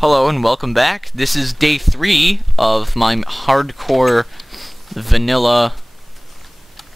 Hello and welcome back. This is day three of my hardcore vanilla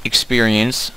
experience.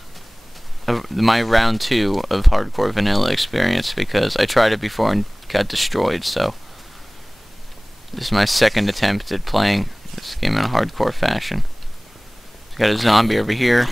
My round two of hardcore vanilla experience because I tried it before and got destroyed. So this is my second attempt at playing this game in a hardcore fashion. Got a zombie over here.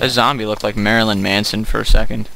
A zombie looked like Marilyn Manson for a second.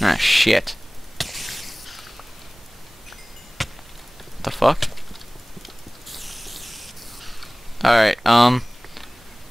Ah shit. Alright, um...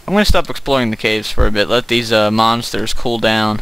I'm gonna stop exploring the caves for a bit. Let these, uh, monsters cool down.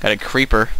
Got a creeper.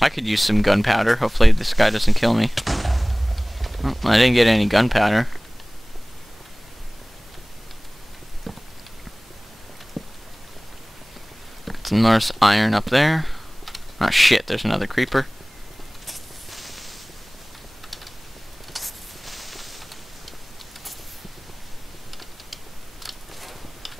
I could use some gunpowder. Hopefully this guy doesn't kill me. Oh, I didn't get any gunpowder. Got some more iron up there. Oh shit, there's another creeper.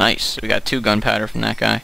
Nice. We got two gunpowder from that guy.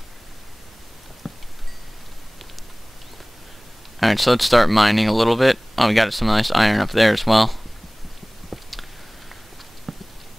Alright, so let's start mining a little bit. Oh, we got some nice iron up there as well.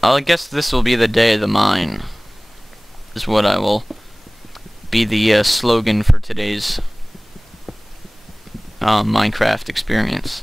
I guess this will be the day of the mine. Is what I will be the uh, slogan for today's uh, Minecraft experience.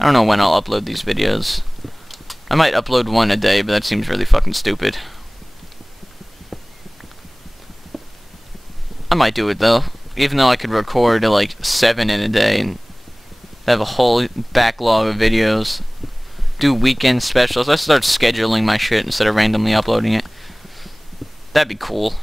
I don't know when I'll upload these videos. I might upload one a day, but that seems really fucking stupid. I might do it though. Even though I could record like seven in a day and have a whole backlog of videos. Do weekend specials. I start scheduling my shit instead of randomly uploading it. That'd be cool.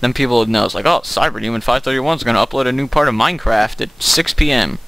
Then people would know. It's like, oh, Cyberdemon 531 is going to upload a new part of Minecraft at 6 p.m.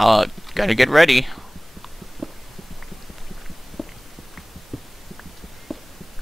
Uh, gotta get ready.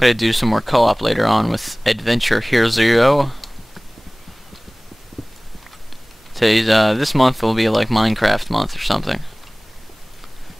Gotta do some more co-op later on with Adventure Hero Zero. Today's, uh, this month will be like Minecraft month or something.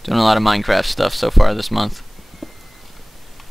Doing a lot of Minecraft stuff so far this month.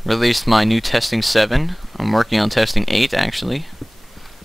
Released my new Testing 7. I'm working on Testing 8 actually.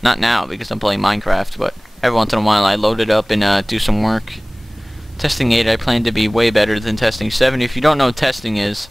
Not now because I'm playing Minecraft, but every once in a while I load it up and uh, do some work. Testing 8 I plan to be way better than Testing 7. If you don't know what testing is,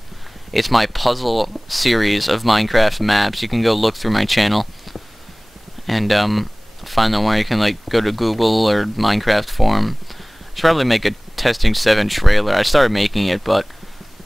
it's my puzzle series of Minecraft maps. You can go look through my channel and um, find them where you can like go to Google or Minecraft forum. I should probably make a testing 7 trailer. I started making it, but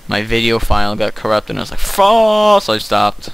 my video file got corrupted and I was like, false, so I stopped.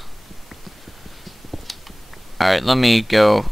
Alright, let me go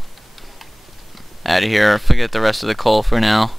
out of here. Forget the rest of the coal for now.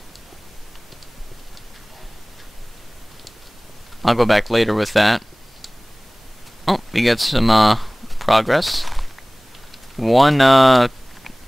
I'll go back later with that. Oh, we got some uh, progress. One uh,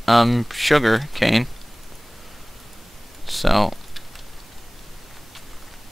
um, sugar cane. So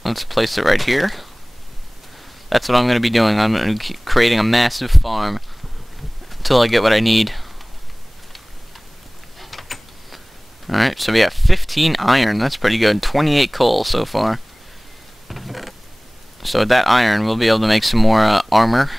let's place it right here. That's what I'm going to be doing. I'm going to be creating a massive farm until I get what I need. Alright, so we have 15 iron. That's pretty good. 28 coal so far. So with that iron, we'll be able to make some more uh, armor.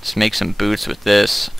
Let's make some boots with this.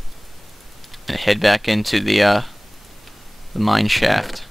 And head back into the, uh, the mine shaft.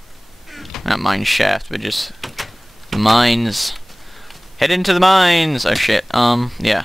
Not mine shaft, but just mines. Head into the mines! Oh shit, um, yeah.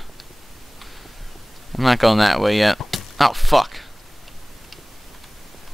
I'm not going that way yet. Oh, fuck.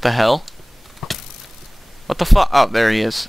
the hell? What the fuck? Oh, there he is.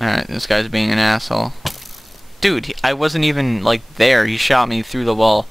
Alright, this guy's being an asshole. Dude, I wasn't even, like, there. He shot me through the wall.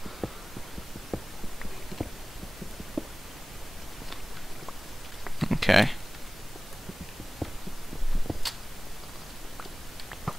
Okay.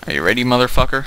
Are you ready, motherfucker?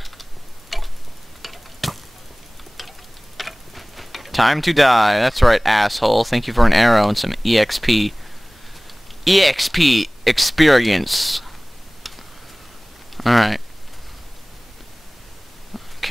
Time to die. That's right, asshole. Thank you for an arrow and some EXP. EXP experience. Alright.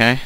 Okay.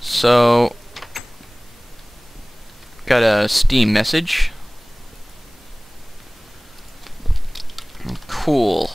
So, got a Steam message. Cool.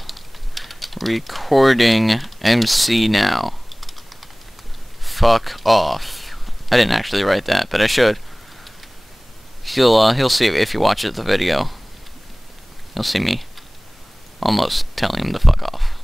Recording MC now. Fuck off. I didn't actually write that, but I should. He'll uh, he'll see if you watch the video. He'll see me almost telling him to fuck off.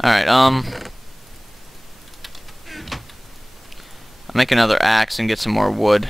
Alright, um... I'll make another axe and get some more wood.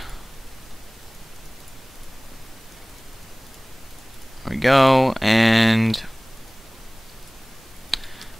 There we go, and...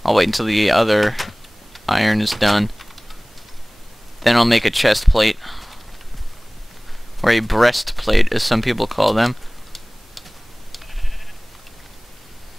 I'll wait until the other iron is done. Then I'll make a chest plate. Or a breastplate, as some people call them.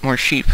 More sheep.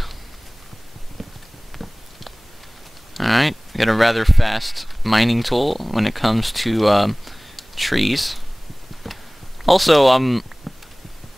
Alright, got a rather fast mining tool when it comes to um, trees. Also, um,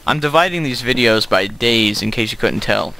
I'm dividing these videos by days in case you couldn't tell.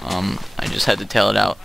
Um, I just had to tell it out.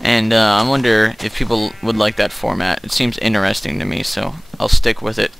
And uh, I wonder if people would like that format. It seems interesting to me, so I'll stick with it.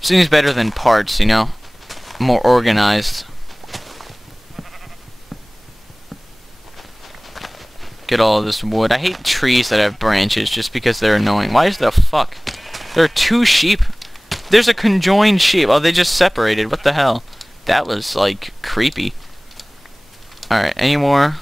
Seems better than parts, you know? More organized. Get all this wood. I hate trees that have branches just because they're annoying. Why is the fuck? There are two sheep? There's a conjoined sheep. Oh, they just separated. What the hell? That was, like, creepy. Alright, any more?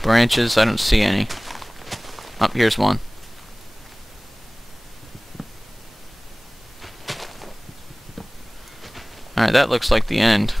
Branches? I don't see any. Up oh, here's one. Alright, that looks like the end.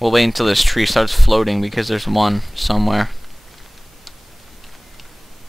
We'll wait until this tree starts floating because there's one somewhere.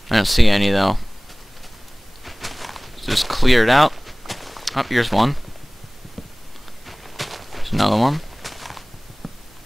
I don't see any though. Just cleared out. Oh, here's one. There's another one.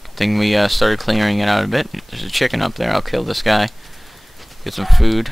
Good thing we uh, started clearing it out a bit. There's a chicken up there. I'll kill this guy. Get some food.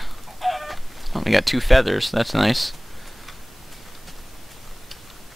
Oh, we got two feathers. That's nice.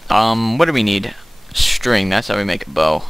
Um, what do we need? String. That's how we make a bow.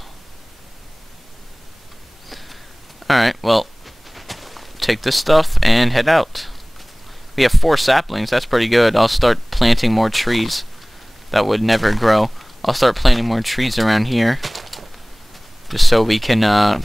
Alright, well, take this stuff and head out. We have four saplings, that's pretty good. I'll start planting more trees that would never grow. I'll start planting more trees around here just so we can uh,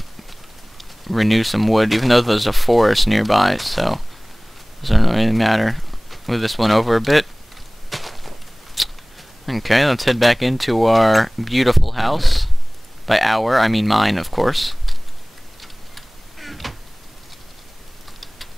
renew some wood, even though there's a forest nearby, so doesn't really matter. Move this one over a bit. Okay, let's head back into our beautiful house. By our, I mean mine, of course.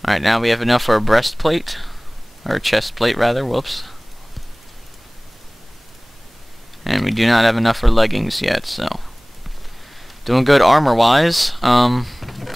Alright, now we have enough for a breastplate. Or a chest plate, rather. Whoops. And we do not have enough for leggings yet, so... Doing good armor-wise. Um,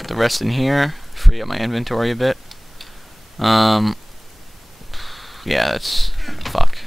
the rest in here. Free up my inventory a bit. Um, yeah, that's... Fuck.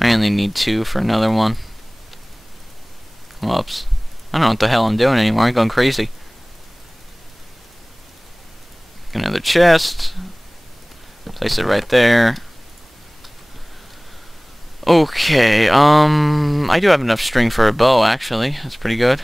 I only need two for another one. Whoops. I don't know what the hell I'm doing anymore. I'm going crazy. Another chest. Place it right there. Okay, um, I do have enough string for a bow, actually. That's pretty good.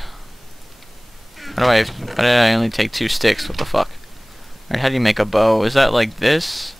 How do I, why did I only take two sticks? What the fuck? Alright, how do you make a bow? Is that like this?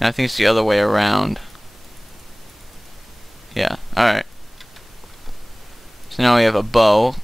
I think it's the other way around. Yeah, alright. So now we have a bow.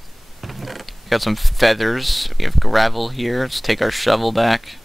Got some feathers. We have gravel here. Let's take our shovel back.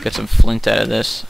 Get some flint out of this.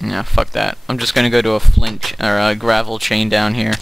Yeah, fuck that. I'm just gonna go to a flint or a gravel chain down here.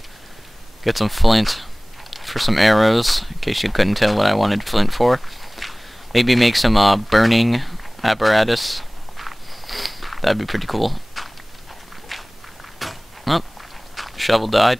Get some flint for some arrows, in case you couldn't tell what I wanted flint for. Maybe make some uh, burning apparatus. That'd be pretty cool. Oh, shovel died.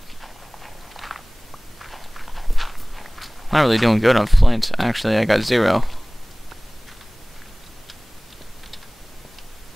Not really doing good on flint. Actually, I got zero.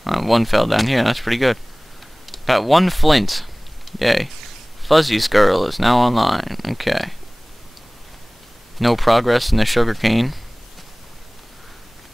Uh, one fell down here. That's pretty good. Got one flint. Yay. Fuzzy's girl is now online. Okay. No progress in the sugarcane.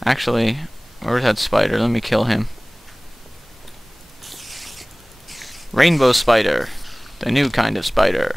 Actually, where's that spider? Let me kill him. Rainbow spider. The new kind of spider.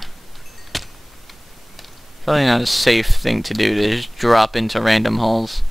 Probably not a safe thing to do to just drop into random holes.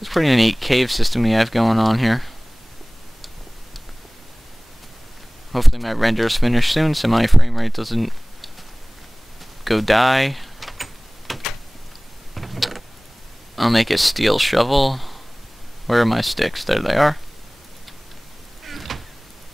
It's pretty neat cave system we have going on here. Hopefully my render is finished soon so my frame rate doesn't go die. I'll make a steel shovel. Where are my sticks? There they are.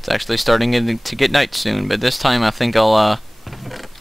It's actually starting to get night soon, but this time I think I'll, uh...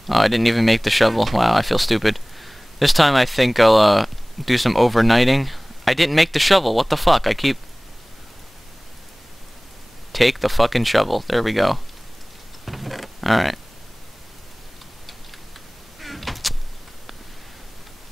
Oh, I didn't even make the shovel. Wow, I feel stupid. This time I think I'll, uh, do some overnighting. I didn't make the shovel. What the fuck? I keep... Take the fucking shovel. There we go. Alright.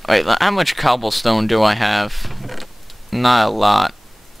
Wait, how much cobblestone do I have? Not a lot.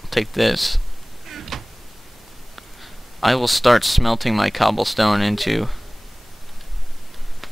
I'll take this. I will start smelting my cobblestone into...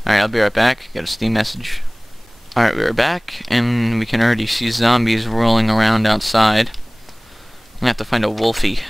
Alright, I'll be right back. Got a Steam message. Alright, we're back, and we can already see zombies rolling around outside. I'm gonna have to find a wolfie.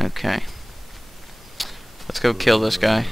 Okay. Let's go kill this guy.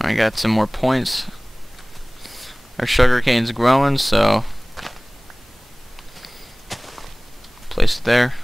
I got some more points. Our sugarcane's growing, so place there.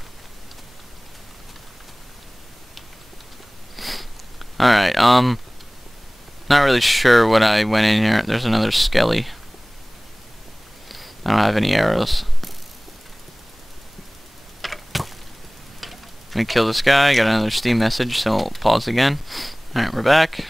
Alright, um not really sure what I went in here. There's another skelly. I don't have any arrows. Let me kill this guy. Got another Steam message, so I'll pause again. Alright, we're back.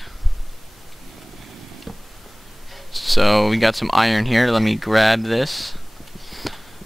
So we got some iron here. Let me grab this.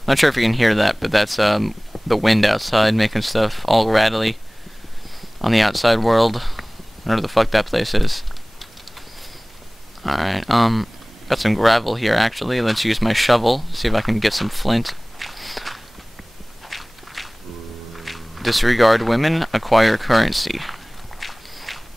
Not sure if you can hear that, but that's um, the wind outside making stuff all rattly on the outside world. Whatever the fuck that place is. Alright, um, got some gravel here actually. Let's use my shovel, see if I can get some flint. Disregard women, acquire currency.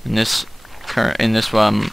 In this cur in this um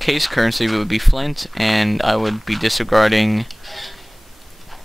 case currency would be flint and I would be disregarding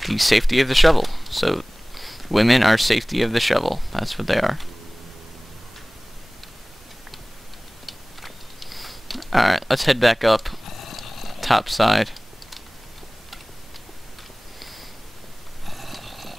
the safety of the shovel. So women are safety of the shovel. That's what they are. Alright, let's head back up top side.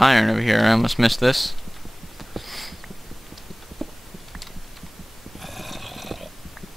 Iron over here, I almost missed this.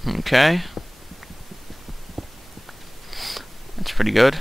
Okay. That's pretty good.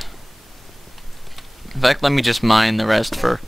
In fact, let me just mine the rest for...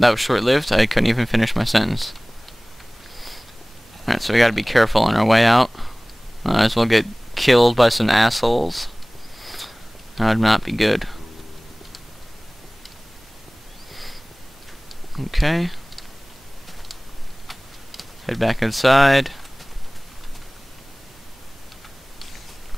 That was short-lived. I couldn't even finish my sentence. Alright, so we gotta be careful on our way out. Might as well get killed by some assholes. That would not be good. Okay. Head back inside.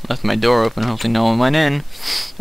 Left my door open, hopefully no one went in.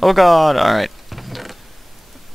Oh god, alright.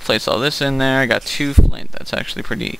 Place all this in there. I got two flint. That's actually pretty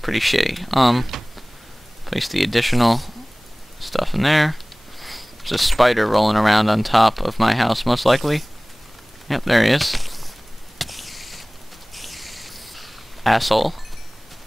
pretty shitty. Um place the additional stuff in there. There's a spider rolling around on top of my house most likely. Yep, there he is. Asshole.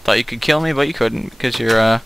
Thought you could kill me, but you couldn't because you're uh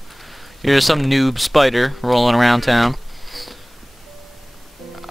you're some noob spider rolling around town.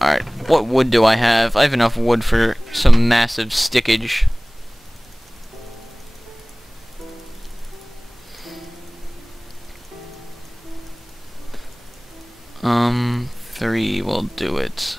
Alright, what wood do I have? I have enough wood for some massive stickage. Um, three will do it.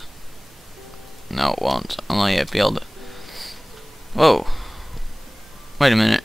No, it won't. I'll only be able to... Whoa. Wait a minute.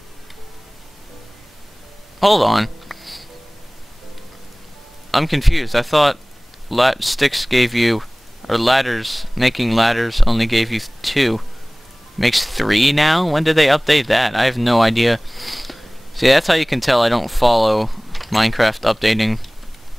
Hold on. I'm confused. I thought lat sticks gave you or ladders, making ladders only gave you two. Makes three now? When did they update that? I have no idea. See, that's how you can tell I don't follow Minecraft updating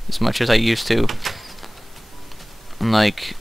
as much as I used to. Unlike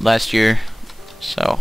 last year. So.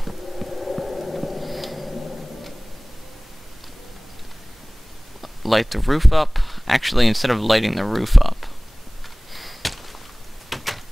Light the roof up. Actually, instead of lighting the roof up.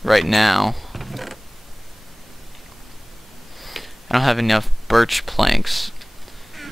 Right now, I don't have enough birch planks.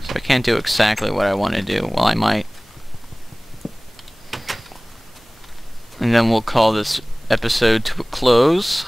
So I can't do exactly what I want to do. Well, I might. And then we'll call this episode to a close.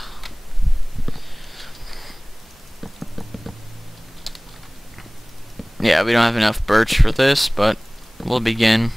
Yeah, we don't have enough birch for this, but we'll begin.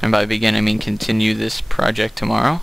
And by begin, I mean continue this project tomorrow.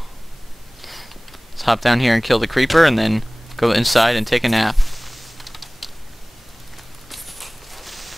Let's hop down here and kill the creeper, and then go inside and take a nap.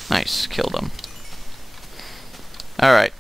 Nice, killed him. Alright,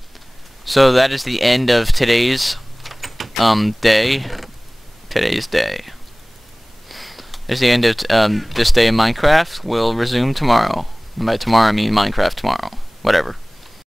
so that is the end of today's um, day. Today's day. There's the end of um, this day in Minecraft. We'll resume tomorrow. And by tomorrow I mean Minecraft tomorrow. Whatever.